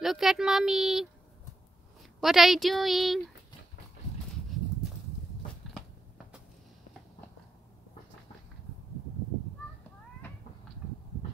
Look at mommy. What are you doing?